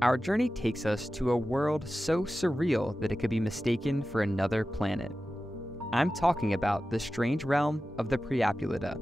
Our journey takes us to a world so surreal that it could be mistaken for another planet. I'm talking about the strange realm of the Priapulida.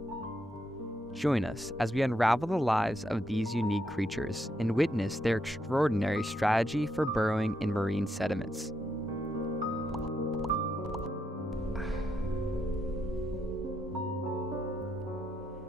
Join us as we unravel the lives of these unique creatures and witness their extraordinary strategy for burrowing in marine sediments.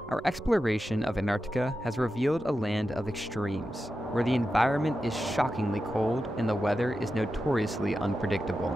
Our exploration of Antarctica has revealed a land of extremes, where the environment is shockingly cold and the weather is notoriously unpredictable.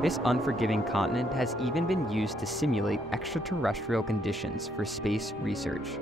This unforgiving continent has even been used to simulate extraterrestrial conditions for space research.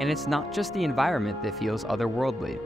And it's not just the environment that feels otherworldly.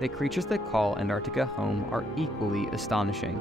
The creatures that call Antarctica home are equally astonishing.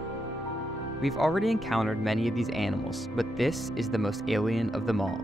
We've already encountered many of these animals, but this is the most alien of them all.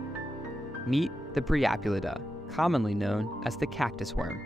Meet the Priapulida, commonly known as the cactus worm.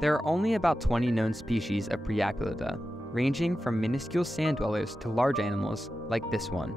There are only about 20 known species of Priapulida, ranging from minuscule sand dwellers to large animals like this one.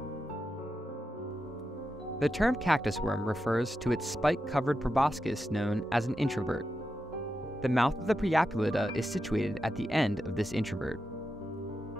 The term cactus worm refers to its spike covered proboscis known as an introvert. The mouth of the Priapulida is situated at the end of this introvert.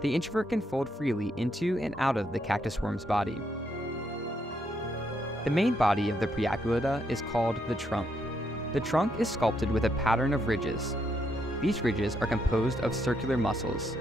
The introvert can fold freely into and out of the cactus worm's body. The main body of the Priapulida is called the trunk. The trunk is sculpted with a pattern of ridges. These ridges are composed of circular muscles.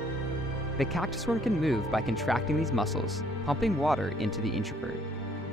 The cactus worm can move by contracting these muscles, pumping water into the introvert.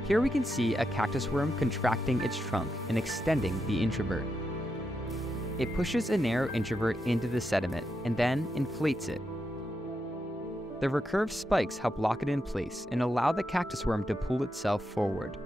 Here we can see a cactus worm contracting its trunk and extending the introvert. It pushes a narrow introvert into the sediment and then inflates it. The recurved spikes help lock it in place and allow the cactus worm to pull itself forward.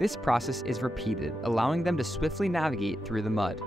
This process is repeated, allowing them to swiftly navigate through the mud.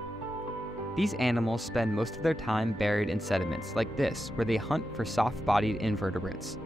These animals spend most of their time buried in sediments like this, where they hunt for soft bodied invertebrates.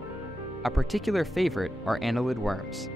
A particular favorite are annelid worms.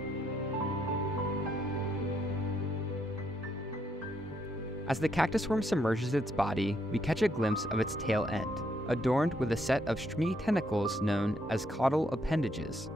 As the cactus worm submerges its body, we catch a glimpse of its tail end, adorned with a set of stringy tentacles known as caudal appendages.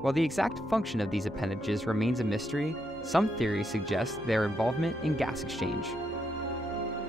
While the exact function of these appendages remains a mystery, some theories suggest their involvement in gas exchange.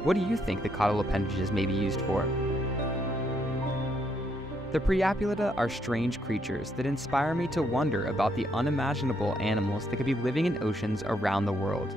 What do you think the caudal appendages may be used for? The Priapulida are strange creatures that inspire me to wonder about the unimaginable animals that could be living in oceans around the world.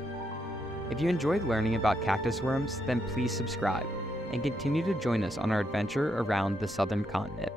If you enjoyed learning about cactus worms, then please subscribe and continue to join us on our adventure around the southern continent.